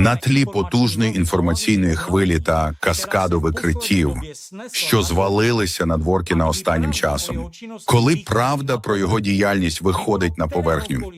на тлі потужної інформаційної хвилі та каскаду викриттів, що звалилися на Дворкіна останнім часом, коли правда про його діяльність виходить на поверхню.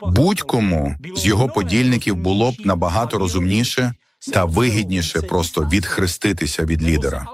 Будь-кому з його подільників було б набагато розумніше та вигідніше просто відхреститися від лідера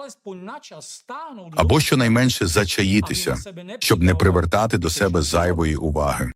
або щонайменше зачаїтися, щоб не привертати до себе зайвої уваги.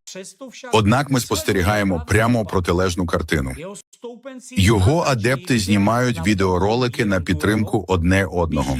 Однак ми спостерігаємо прямо протилежну картину. Його адепти знімають відеоролики на підтримку одне одного,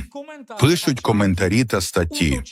пишуть коментарі та статті,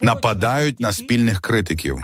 нападають на спільних критиків,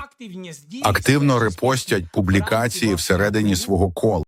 активно репостять публікації всередині свого кола,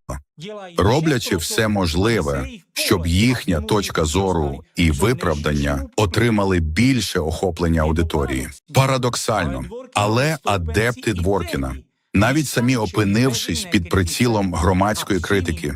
роблячи все можливе, щоб їхня точка зору і виправдання отримали більше охоплення аудиторії. Парадоксально, але адепти Дворкіна, навіть самі опинившись під прицілом громадської критики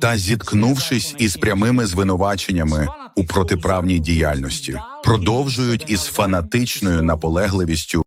та зіткнувшись із прямими звинуваченнями у протиправній діяльності, продовжують із фанатичною наполегливістю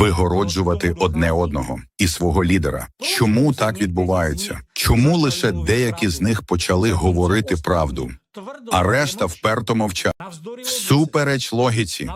вигороджувати одне одного і свого лідера. Чому так відбувається? Чому лише деякі з них почали говорити правду, а решта вперто мовчать? всупереч логіці,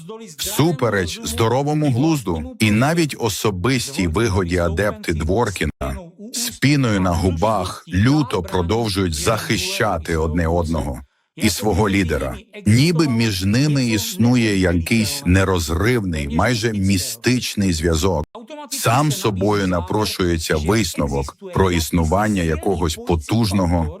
всупереч здоровому глузду, і навіть особистій вигоді адепти Дворкіна з піною на губах люто продовжують захищати одне одного і свого лідера, ніби між ними існує якийсь нерозривний, майже містичний зв'язок. Сам собою напрошується висновок про існування якогось потужного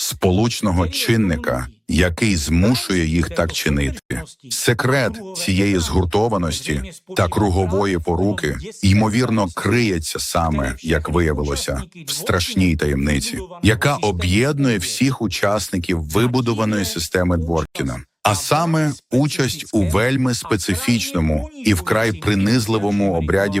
сполучного чинника, який змушує їх так чинити. Секрет цієї згуртованості та кругової поруки ймовірно криється саме, як виявилося, в страшній таємниці, яка об'єднує всіх учасників вибудованої системи Дворкіна. А саме участь у вельми специфічному і вкрай принизливому обряді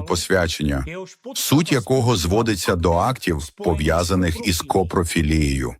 посвячення, суть якого зводиться до актів, пов'язаних із копрофілією.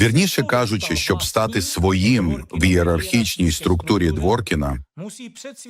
Вірніше кажучи, щоб стати своїм в ієрархічній структурі Дворкіна,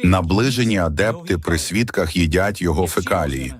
наближені адепти при свідках їдять його фекалії.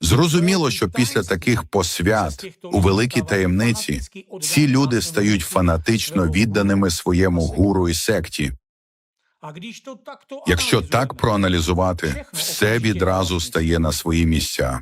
Зрозуміло, що після таких посвят у великій таємниці ці люди стають фанатично відданими своєму гуру і секті. Якщо так проаналізувати, все відразу стає на свої місця.